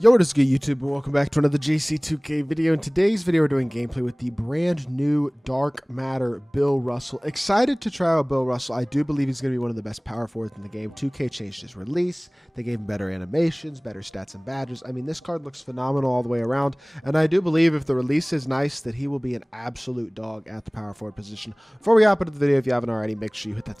Yo, what is good YouTube and welcome back to another JC2K video. In today's video, we're doing gameplay with the brand new Dark Matter Bill Russell. Excited to try out Bill Russell. I do believe he's going to be one of the best power forwards in the game. 2K changed his release. They gave him better animations, better stats and badges. I mean, this card looks phenomenal all the way around. And I do believe if the release is nice, that he will be an absolute dog at the power forward position. Before we hop into the video, if you haven't already, make sure you hit that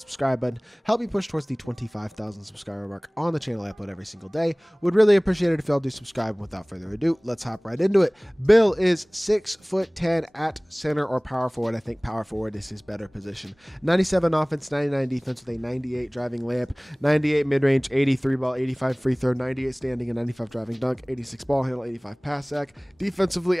subscribe button. Help me push towards the 25,000 subscriber mark on the channel I upload every single day. Would really appreciate it if y'all do subscribe subscribe. Without further ado, let's hop right into it. Bill is six foot ten at center or power forward. I think power forward is his better position. 97 offense, 99 defense with a 98 driving layup, 98 mid range, 83 ball, 85 free throw, 98 standing, and 95 driving dunk, 86 ball handle, 85 pass sack. Defensively,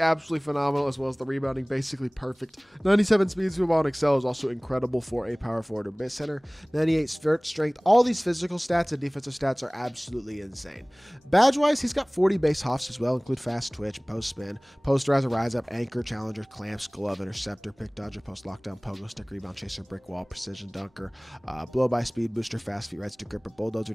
absolutely phenomenal, as well as the rebounding, basically perfect. 97 speed, through ball, and excel is also incredible for a power forward or mid center. 98 strength. All these physical stats and defensive stats are absolutely insane. Badge wise, he's got 40 base hoffs as well, include fast twitch, post spin, posterizer, rise up, anchor, challenger, clamps, glove, interceptor, pick dodger, post lockdown, pogo stick, rebound chaser, brick wall, precision dunker, uh, blow by speed booster, fast feet, right stick gripper, bulldozer,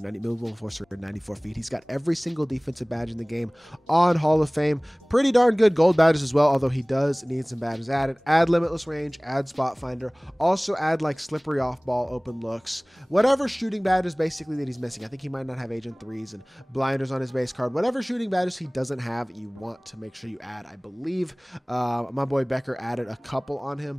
90 movable enforcer, 94 feet. He's got every single defensive badge in the game on Hall of Fame. Pretty darn good gold badges as well, although he does need some badges added. Add limitless range, add spot finder, also add like slippery off ball, open looks, whatever shooting badges basically that he's missing. I think he might not have agent threes and blinders on his base card. Whatever shooting badges he doesn't have, you want to make sure you add. I believe uh, my boy Becker added a couple on him,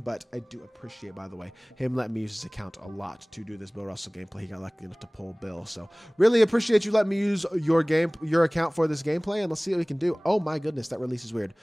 but I do appreciate, by the way, him letting me use his account a lot to do this Bill Russell gameplay. He got lucky enough to pull Bill, so really appreciate you letting me use your game, your account for this gameplay, and let's see what we can do. Oh my goodness, that release is weird.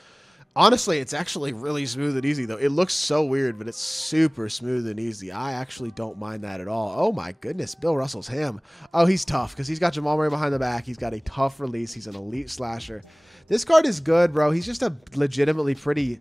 Honestly, it's actually really smooth and easy, though. It looks so weird, but it's super smooth and easy. I actually don't mind that at all. Oh, my goodness. Bill Russell's him. Oh, he's tough because he's got Jamal Murray behind the back. He's got a tough release. He's an elite slasher. This card is good, bro. He's just a legitimately pretty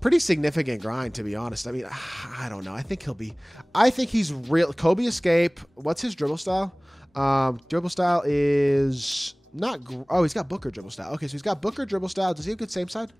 pretty significant grind, to be honest. I mean, I don't know. I think he'll be. I think he's real. Kobe Escape. What's his dribble style? Um, dribble style is not. Oh, he's got Booker dribble style. Okay, so he's got Booker dribble style. Does he have good same side?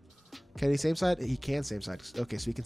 Can he same side? He can same side. Okay, so he can.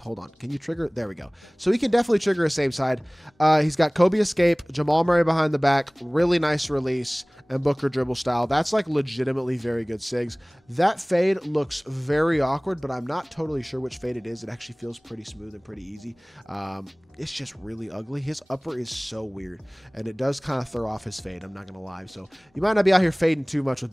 Hold on. Can you trigger? There we go. So he can definitely trigger a same side. Uh, he's got Kobe escape, Jamal Murray behind the back, really nice release, and Booker dribble style. That's like legitimately very good SIGs. That fade looks very awkward, but I'm not totally sure which fade it is. It actually feels pretty smooth and pretty easy. Um, it's just really ugly. His upper is so weird, and it does kind of throw off his fade. I'm not to lie. So you might not be out here fading too much with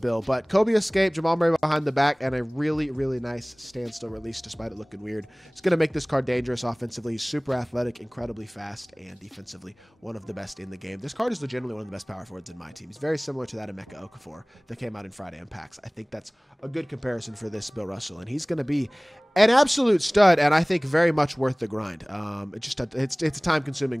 Bill, but Kobe escape, Jamal Murray behind the back, and a really, really nice standstill release despite it looking weird. It's to make this card dangerous offensively. He's super athletic, incredibly fast, and defensively one of the best in the game. This card is legitimately one of the best power forwards in my team. He's very similar to that of Emeka Okafor that came out in Friday Unpacks. I think that's a good comparison for this Bill Russell, and he's to be an absolute stud, and I think very much worth the grind. Um, it's just a, it's it's a time consuming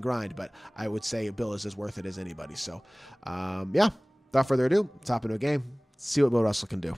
grind, but I would say Bill is as worth it as anybody. So, um, yeah. Without further ado, hop into a game. See what Bill Russell can do.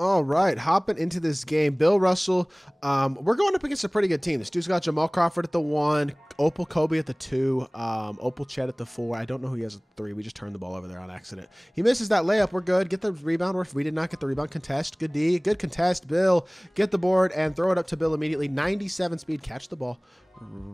All right, hopping into this game, Bill Russell. Um, we're going up against a pretty good team. This dude's got Jamal Crawford at the one, Opal Kobe at the two, um, Opal Chet at the four. I don't know who he has at three. We just turned the ball over there on accident. He misses that layup. We're good. Get the rebound. We did not get the rebound contest. Good D. Good contest. Bill, get the board and throw it up to Bill immediately. 97 speed. Catch the ball.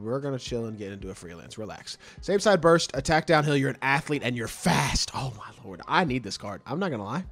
We're going to chill and get into a freelance. Relax. Same side burst. Attack downhill. You're an athlete and you're fast. Oh, my Lord. I need this card. I'm not going to lie.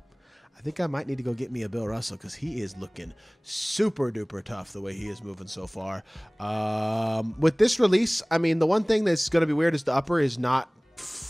I think I might need to go get me a Bill Russell because he is looking super duper tough the way he is moving so far. Um, with this release, I mean, the one thing that's going to be weird is the upper is not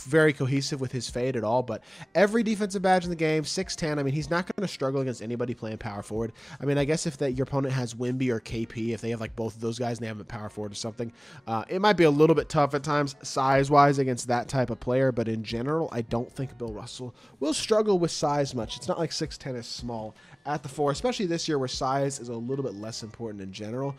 very cohesive with his fade at all. But every defensive badge in the game, 6'10. I mean, he's not going to struggle against anybody playing power forward. I mean, I guess if that your opponent has Wemby or KP, if they have like both of those guys and they have a power forward or something, uh, it might be a little bit tough at times size wise against that type of player. But in general, I don't think Bill Russell will struggle with size much. It's not like 6'10 is small at the four, especially this year where size is a little bit less important in general,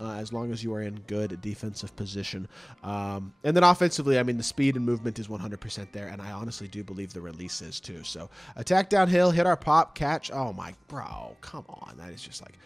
uh, as long as you are in good defensive position. Um, and then offensively, I mean, the speed and movement is 100% there, and I honestly do believe the release is too. So attack downhill, hit our pop, catch. Oh my, bro, come on. That is just like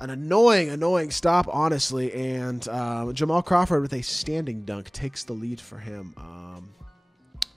an annoying, annoying stop, honestly. And um, Jamal Crawford with a standing dunk takes the lead for him. Um,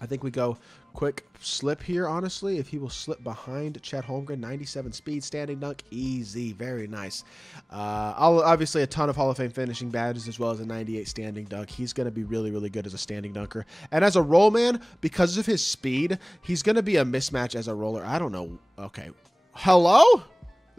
I think we go quick slip here, honestly. If he will slip behind Chet Holmgren, 97 speed, standing dunk, easy, very nice. Uh, obviously, a ton of Hall of Fame finishing badges as well as a 98 standing dunk. He's going to be really, really good as a standing dunker. And as a roll man, because of his speed, he's going to be a mismatch as a roller. I don't know. Okay. Hello?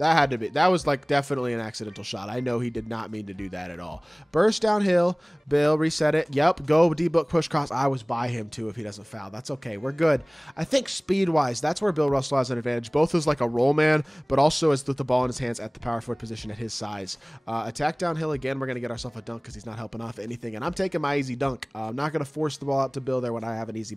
That had to be. That was like definitely an accidental shot. I know he did not mean to do that at all. Burst downhill. Bill reset it. Yep. Go D book push cross. I was by him too if he doesn't foul. That's okay. We're good. I think speed wise, that's where Bill Russell has an advantage, both as like a roll man, but also as with the ball in his hands at the power forward position at his size. Uh, attack downhill again. We're gonna get ourselves a dunk because he's not helping off anything, and I'm taking my easy dunk. Uh, I'm not gonna force the ball out to Bill there when I have an easy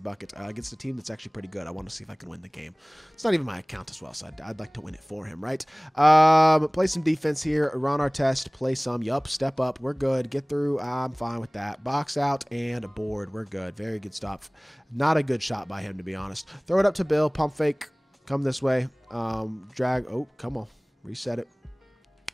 bucket uh, against a team that's actually pretty good. I want to see if I can win the game. It's not even my account as well, so I'd, I'd like to win it for him, right? Um, play some defense here. Run our test. Play some. Yup. Step up. We're good. Get through. I'm fine with that. Box out and a board. We're good. Very good stop. Not a good shot by him, to be honest. Throw it up to Bill. Pump fake. Come this way. Um, drag. Oh, come on. Reset it.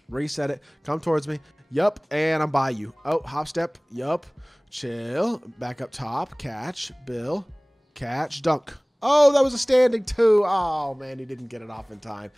Reset it. Come towards me. Yup. And I'm by you. Oh, hop step. Yup. Chill. Back up top. Catch. Bill. Catch. Dunk. Oh, that was a standing two. Oh, man, he didn't get it off in time.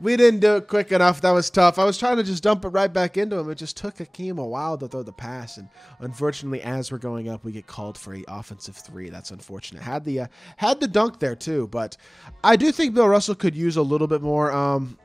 We didn't do it quick enough. That was tough. I was trying to just dump it right back into him. It just took Hakeem a while to throw the pass. And unfortunately, as we're going up, we get called for a offensive three. That's unfortunate. Had the uh, had the dunk there, too. But I do think Bill Russell could use a little bit more um,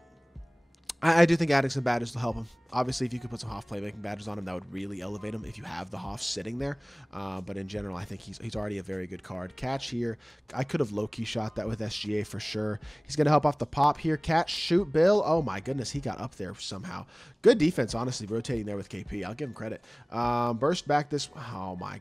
I, I do think adding some badges will help him. Obviously, if you could put some Hoff playmaking badges on him, that would really elevate him if you have the Hoff sitting there. Uh, but in general, I think he's, he's already a very good card. Catch here. I could have low-key shot that with SGA for sure. He's going to help off the pop here. Catch, shoot, Bill. Oh, my goodness. He got up there somehow. Good defense, honestly, rotating there with KP. I'll give him credit. Um, burst back this. Oh, my.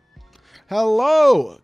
Hello.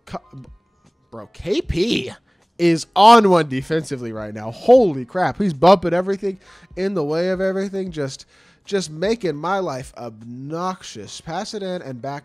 Bro, KP is on one defensively right now. Holy crap. He's bumping everything in the way of everything. Just just making my life obnoxious. Pass it in and back.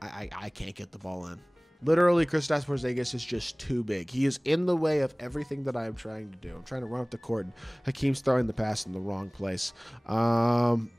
I, I, I can't get the ball in. Literally, Kristaps Porzingis is just too big. He is in the way of everything that I am trying to do. I'm trying to run up the court, Hakeem's throwing the pass in the wrong place. Um,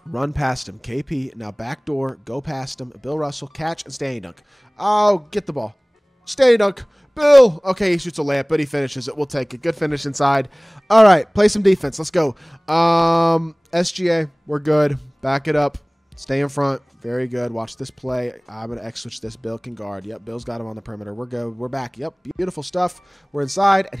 run past him. KP, now back door, go past him. Bill Russell, catch and standing dunk. Oh, get the ball. Stay dunk. Bill. Okay, he shoots a layup, but he finishes it. We'll take it. Good finish inside. All right, play some defense. Let's go. Um, SGA, we're good. Back it up. Stay in front. Very good. Watch this play. I'm going to X switch this. Bill can guard. Yep, Bill's got him on the perimeter. We're good. We're back. Yep, beautiful stuff. We're inside, and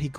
he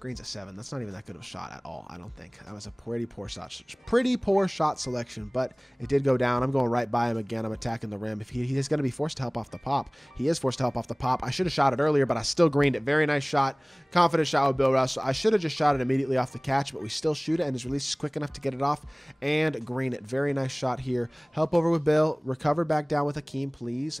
Green's a seven. That's not even that good of a shot at all, I don't think. That was a pretty poor shot. Pretty poor shot selection, but it did go down. I'm going right by him again. I'm attacking the rim. If he, he's going to be forced to help off the pop, he is forced to help off the pop. I should have shot it earlier, but I still greened it. Very nice shot. Confident shot with Bill Russell. I should have just shot it immediately off the catch, but we still shoot it, and his release is quick enough to get it off and green it. Very nice shot here. Help over with Bill. Recover back down with Hakeem, please.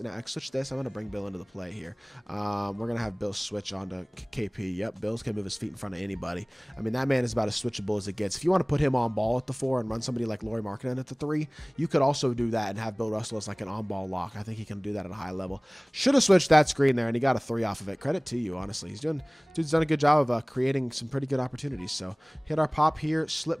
Now, I switch this. I'm going to bring Bill into the play here. Um, we're going to have Bill switch on to KP. Yep, Bill's going to move his feet in front of anybody. I mean, that man is about as switchable as it gets. If you want to put him on ball at the four and run somebody like Lauri Markkanen at the three, you could also do that and have Bill Russell as like an on-ball lock. I think he can do that at a high level. Should have switched that screen there, and he got a three off of it. Credit to you, honestly. He's doing, dude's done a good job of uh, creating some pretty good opportunities. So hit our pop here, slip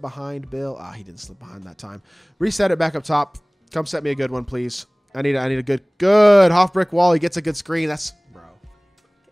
behind Bill. Ah, he didn't slip behind that time. Reset it back up top. Come set me a good one, please. I need, I need a good, good half brick wall. He gets a good screen. That's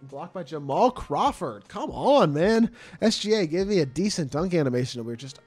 Blocked by Jamal Crawford. Come on, man. SGA, give me a decent dunk animation. And we are just...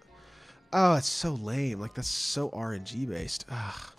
Oh, it's so lame. Like, that's so RNG based. Ugh.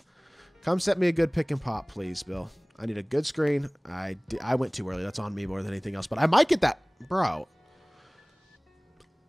Come set me a good pick and pop, please, Bill. I need a good screen. I, I went too early. That's on me more than anything else. But I might get that. Bro.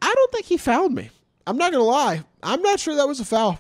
I don't think he fouled me. I'm not going to lie. I'm not sure that was a foul.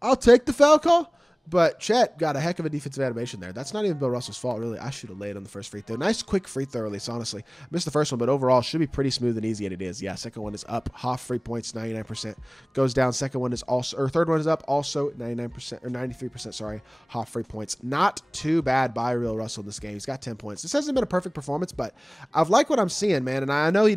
I'll take the foul call. But Chet got a heck of a defensive animation there. That's not even Bill Russell's fault, really. I should have laid on the first free throw. Nice, quick free throw release, honestly. Missed the first one, but overall should be pretty smooth and easy, and it is. Yeah, second one is up. Half free points, 99%. Goes down. Second one is also, or third one is up, also 99%, or 93%, sorry. Half free points. Not too bad by Real Russell in this game. He's got 10 points. This hasn't been a perfect performance, but I've liked what I'm seeing, man. And I know he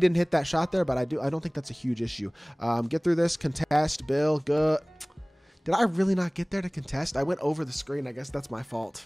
didn't hit that shot there, but I do. I don't think that's a huge issue. Um, get through this. Contest. Bill. Good. Did I really not get there to contest? I went over the screen. I guess that's my fault.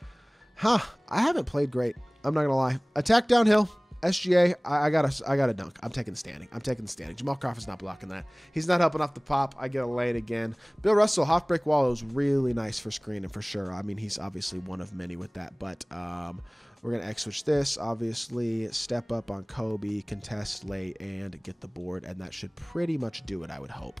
Huh. I haven't played great. I'm not going to lie. Attack downhill. SGA, I, I got a, I got a dunk. I'm taking the standing. I'm taking the standing. Jamal Crawford's not blocking that. He's not helping off the pop. I get a lane again. Bill Russell, half break wall was really nice for screening for sure. I mean, he's obviously one of many with that, but um, we're going to X switch this, obviously, step up on Kobe, contest late, and get the board, and that should pretty much do it, I would hope.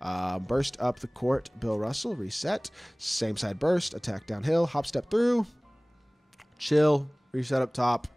Uh, burst up the court, Bill Russell, reset. Same side burst, attack downhill, hop step through, chill, reset up top.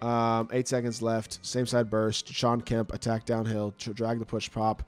Um, eight seconds left. Same side burst. Sean Kemp attack downhill. Drag the push pop.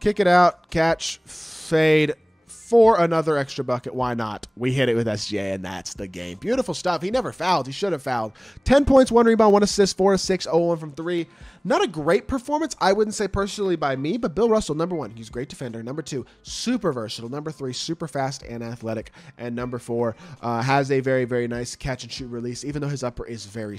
Kick it out. Catch. Fade for another extra bucket. Why not? We hit it with SGA, and that's the game. Beautiful stuff. He never fouled. He should have fouled. 10 points, one rebound, one assist, four six, 0 1 from three. Not a great performance, I wouldn't say personally by me, but Bill Russell, number one, he's great defender. Number two, super versatile. Number three, super fast and athletic. And number four, uh, has a very, very nice catch and shoot release, even though his upper is very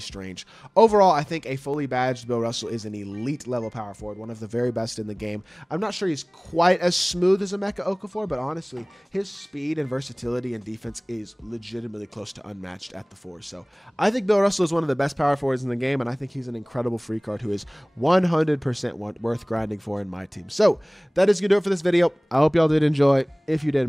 strange. Overall, I think a fully badged Bill Russell is an elite level power forward, one of the very best in the game. I'm not sure he's quite as smooth as a Emeka Okafor, but honestly, his speed and versatility and defense is legitimately close to unmatched at the four. So I think Bill Russell is one of the best power forwards in the game, and I think he's an incredible free card who is 100% worth grinding for in my team. So that is going to do it for this video. I hope y'all did enjoy. If you did,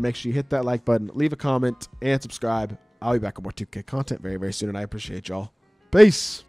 make sure you hit that like button, leave a comment, and subscribe. I'll be back with more 2K content very, very soon, and I appreciate y'all. Peace.